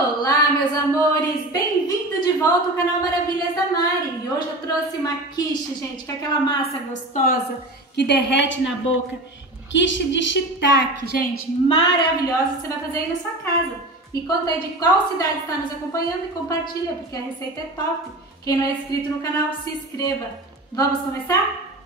Olá, meus amores! Bem-vindo de volta ao canal Maravilhas da Mari. E hoje eu trouxe uma quiche, gente, com aquela massa gostosa que derrete na boca. Quiche de shiitake, gente, maravilhosa. Você vai fazer aí na sua casa. Me conta aí de qual cidade está nos acompanhando e compartilha, porque a receita é top. Quem não é inscrito no canal, se inscreva. Vamos começar?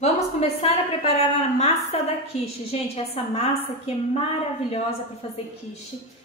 Vamos começar a preparar a massa da quiche. Gente, essa massa aqui é maravilhosa para fazer quiche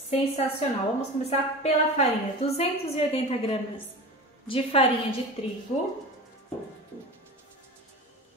sensacional. Vamos começar pela farinha. 280 gramas de farinha de trigo,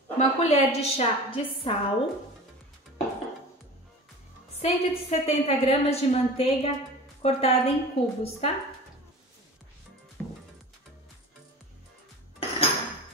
uma colher de chá de sal, 170 gramas de manteiga cortada em cubos, tá?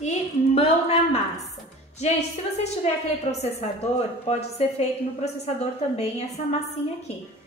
E mão na massa. Gente, se você tiver aquele processador, pode ser feito no processador também essa massinha aqui.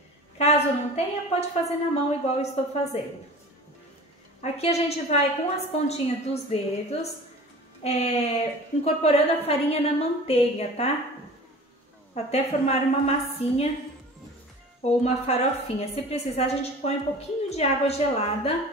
Caso não tenha, pode fazer na mão igual eu estou fazendo. Aqui a gente vai com as pontinhas dos dedos, é, incorporando a farinha na manteiga, tá? Até formar uma massinha ou uma farofinha. Se precisar, a gente põe um pouquinho de água gelada,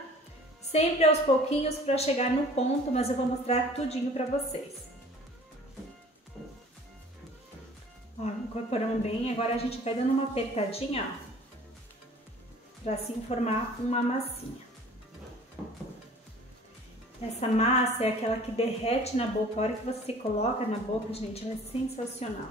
sempre aos pouquinhos para chegar no ponto, mas eu vou mostrar tudinho para vocês. Ó, incorporamos bem, agora a gente vai dando uma apertadinha, ó para assim formar uma massinha. Essa massa é aquela que derrete na boca, a hora que você coloca na boca, gente, ela é sensacional.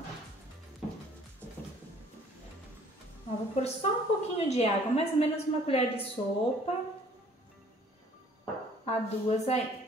Ó, vou pôr só um pouquinho de água, mais ou menos uma colher de sopa, a duas aí.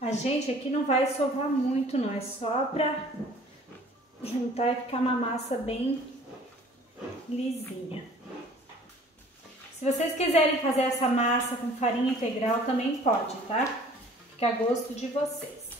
A gente aqui não vai sovar muito não, é só pra juntar e ficar uma massa bem lisinha. Se vocês quiserem fazer essa massa com farinha integral, também pode, tá? Fica a gosto de vocês.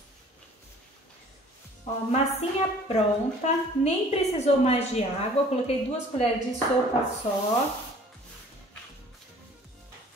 Ó, massinha pronta, nem precisou mais de água, coloquei duas colheres de sopa só.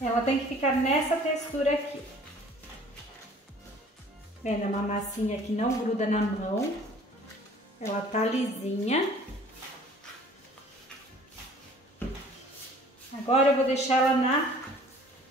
Ela tem que ficar nessa textura aqui. Vendo, é uma massinha que não gruda na mão. Ela tá lisinha. Agora eu vou deixar ela na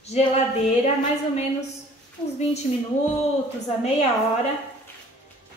geladeira, mais ou menos uns 20 minutos, a meia hora,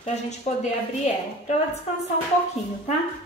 pra gente poder abrir ela, pra ela descansar um pouquinho, tá?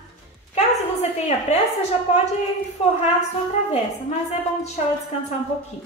Caso você tenha pressa, já pode forrar a sua travessa, mas é bom deixar ela descansar um pouquinho.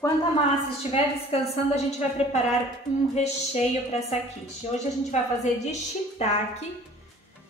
Quando a massa estiver descansando, a gente vai preparar um recheio para essa quiche. Hoje a gente vai fazer de shiitake,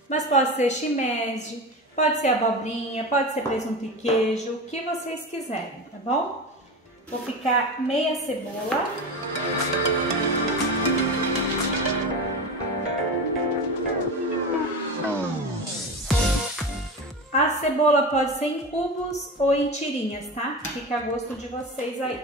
mas pode ser shimeji, Pode ser abobrinha, pode ser presunto e queijo, o que vocês quiserem, tá bom? Vou picar meia cebola. A cebola pode ser em cubos ou em tirinhas, tá? Fica a gosto de vocês aí.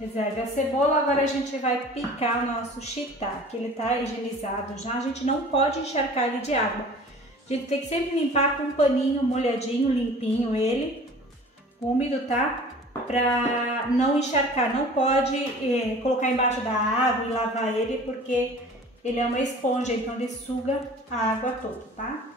Reserve a cebola, agora a gente vai picar o nosso shiitake. Ele tá higienizado já, a gente não pode encharcar ele de água a gente tem que sempre limpar com um paninho molhadinho, limpinho ele, úmido, tá? Pra não encharcar, não pode eh, colocar embaixo da água e lavar ele, porque ele é uma esponja, então ele suga a água toda, tá?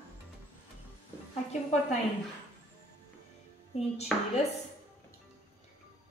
Aqui eu vou botar em, em tiras.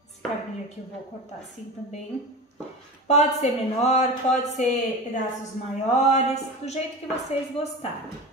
Esse cabinho aqui eu vou cortar assim também. Pode ser menor, pode ser pedaços maiores, do jeito que vocês gostarem.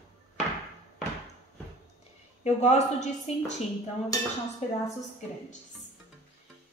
Eu gosto de sentir, então eu vou deixar uns pedaços grandes.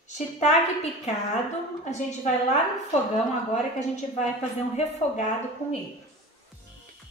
Shiitake picado, a gente vai lá no fogão agora que a gente vai fazer um refogado com ele.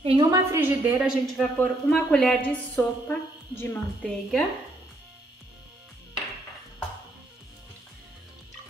Em uma frigideira a gente vai pôr uma colher de sopa de manteiga,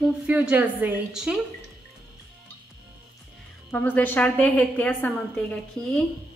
um fio de azeite. Vamos deixar derreter essa manteiga aqui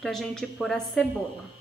pra gente pôr a cebola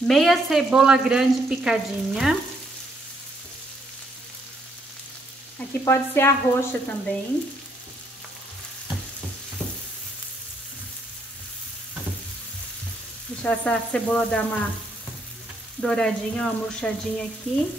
meia cebola grande picadinha. Aqui pode ser a roxa também. Deixar essa cebola dar uma douradinha, uma murchadinha aqui.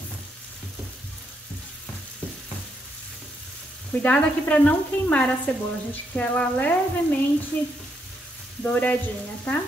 Cuidado aqui para não queimar a cebola, gente quer ela levemente douradinha, tá?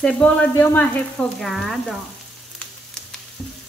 Cebola deu uma refogada, ó.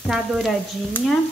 Tá douradinha.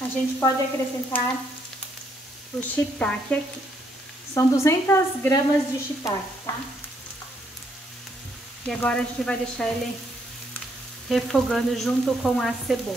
A gente pode acrescentar o shiitake aqui. São 200 gramas de shiitake, tá? E agora a gente vai deixar ele refogando junto com a cebola.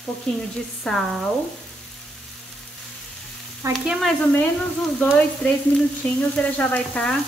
Um pouquinho de sal. Aqui é mais ou menos uns dois, três minutinhos, ele já vai estar tá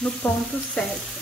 no ponto certo.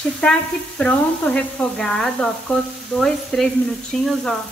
Shiitake pronto, refogado, ó, ficou dois, três minutinhos, ó,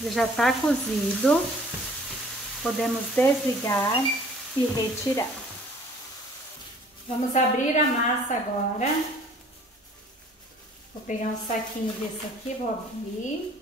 ele já tá cozido. Podemos desligar e retirar. Vamos abrir a massa agora. Vou pegar um saquinho desse aqui, vou abrir.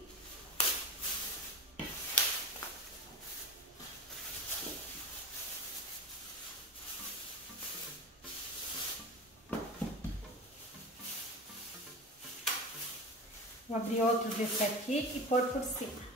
Abrir outro desse aqui e pôr por cima.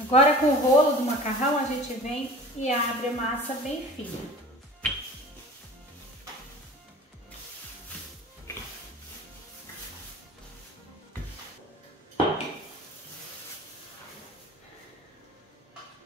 Agora com o rolo do macarrão a gente vem e abre a massa bem fina.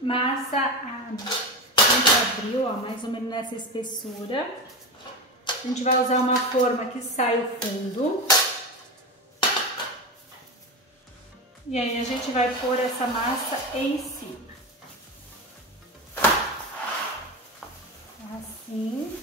Massa, a gente abriu, ó, mais ou menos nessa espessura. A gente vai usar uma forma que sai o fundo. E aí a gente vai pôr essa massa em cima. Assim.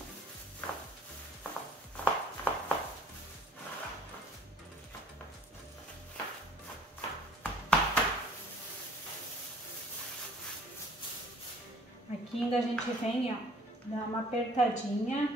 Aqui ainda a gente vem, ó, dá uma apertadinha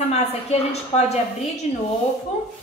Essa massa aqui a gente pode abrir de novo.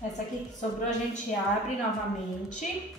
Essa aqui que sobrou a gente abre novamente.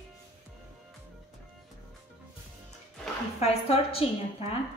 E faz tortinha, tá?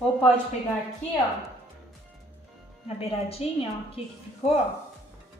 Ou pode pegar aqui, ó, na beiradinha, ó, aqui que ficou,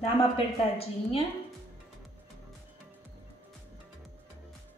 dá uma apertadinha.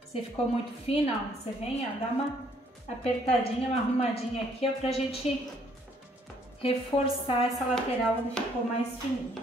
Se ficou muito fina, ó, você vem, ó, dá uma apertadinha, uma arrumadinha aqui, ó, pra gente reforçar essa lateral onde ficou mais fininho.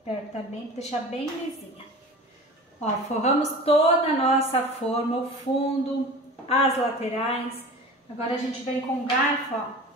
Aperta bem, deixar bem lisinha. Ó, forramos toda a nossa forma, o fundo, as laterais. Agora a gente vem com o garfo, ó.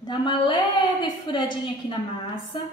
Dá uma leve furadinha aqui na massa,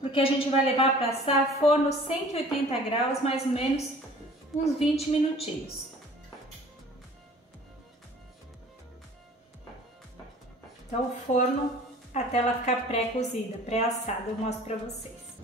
porque a gente vai levar para assar forno 180 graus, mais ou menos uns 20 minutinhos. Então, o forno até ela ficar pré-cozida, pré-assada, eu mostro pra vocês.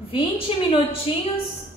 20 minutinhos,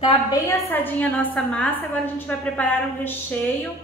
tá bem assadinha a nossa massa, agora a gente vai preparar um recheio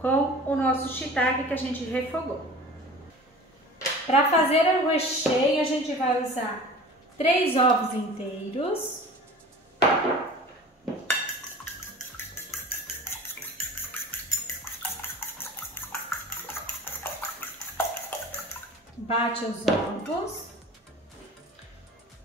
com o nosso shiitake que a gente refogou. Para fazer o recheio, a gente vai usar três ovos inteiros, bate os ovos,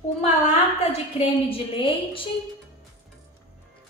uma lata de creme de leite,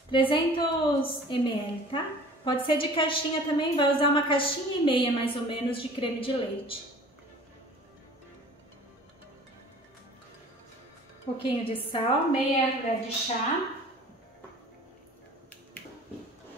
300 ml, tá? Pode ser de caixinha também, vai usar uma caixinha e meia mais ou menos de creme de leite. Um pouquinho de sal, meia colher de chá.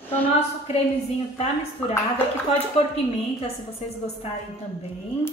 Então, nosso cremezinho tá misturado. Aqui pode pôr pimenta, se vocês gostarem também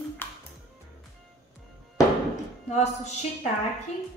nosso shiitake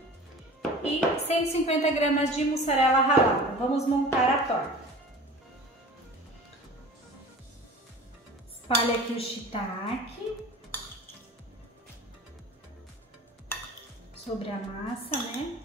e 150 gramas de mussarela ralada. Vamos montar a torta. Espalhe aqui o shiitake sobre a massa, né?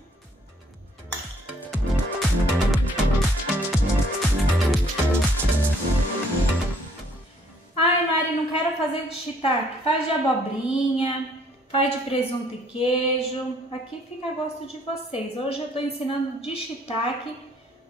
Ai, Mari, não quero fazer de shiitake, faz de abobrinha, Faz de presunto e queijo. Aqui fica a gosto de vocês. Hoje eu tô ensinando de shiitake,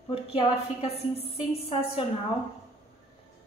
porque ela fica assim sensacional.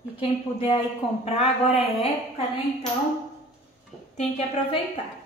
E quem puder aí comprar, agora é época, né? Então tem que aproveitar.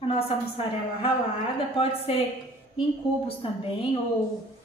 A nossa mussarela ralada pode ser em cubos também ou,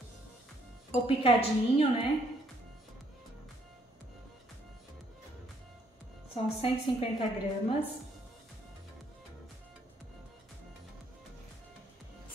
ou picadinho, né? São 150 gramas.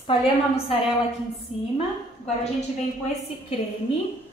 Espalhamos a mussarela aqui em cima. Agora a gente vem com esse creme.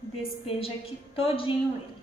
Despeja aqui todinho ele.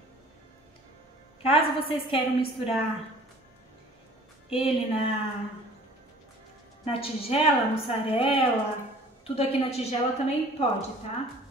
Caso vocês queiram misturar ele na, na tigela, mussarela, tudo aqui na tigela também pode, tá?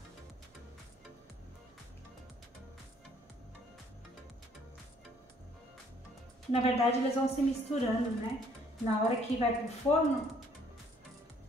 Na verdade, eles vão se misturando, né? Na hora que vai pro forno,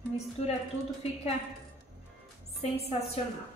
mistura tudo, fica sensacional.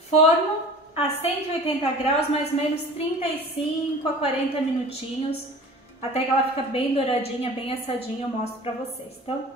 Forno a 180 graus, mais ou menos 35 a 40 minutinhos, até que ela fica bem douradinha, bem assadinha, eu mostro pra vocês. Então,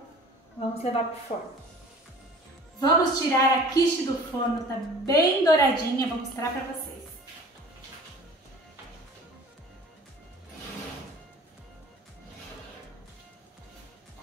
vamos levar pro forno. Vamos tirar a quiche do forno, tá bem douradinha, vou mostrar pra vocês.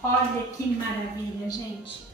Olha que maravilha, gente.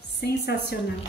Sensacional.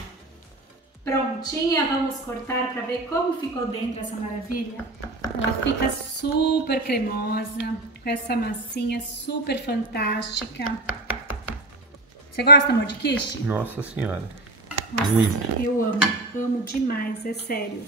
Prontinha, vamos cortar para ver como ficou dentro essa maravilha. Ela fica super cremosa, com essa massinha super fantástica. Você gosta, amor, de quiche? Nossa senhora. Nossa, Muito. eu amo, amo demais, é sério.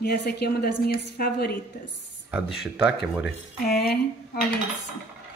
E essa aqui é uma das minhas favoritas. A de shiitake, amor? É, olha isso.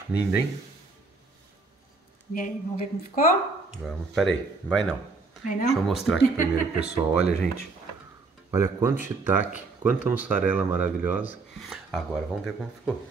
Linda, hein? E aí, vamos ver como ficou? Vamos, peraí, vai não. Vai não? Deixa eu mostrar aqui primeiro, pessoal. Olha, gente. Olha quanto shiitake, quanta mussarela maravilhosa. Agora vamos ver como ficou.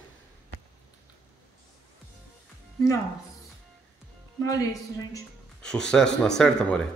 Nossa. Olha isso, gente. Sucesso na certa, amore?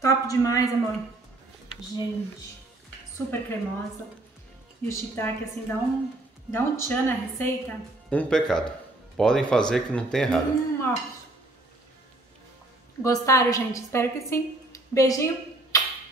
Top demais, amor. Gente, super cremosa. E o shiitake, assim, dá um, dá um tchan na receita. Um pecado. Podem fazer que não tem errado. Hum, nossa. Gostaram, gente? Espero que sim. Beijinho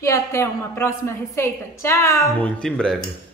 e até uma próxima receita. Tchau! Muito em breve.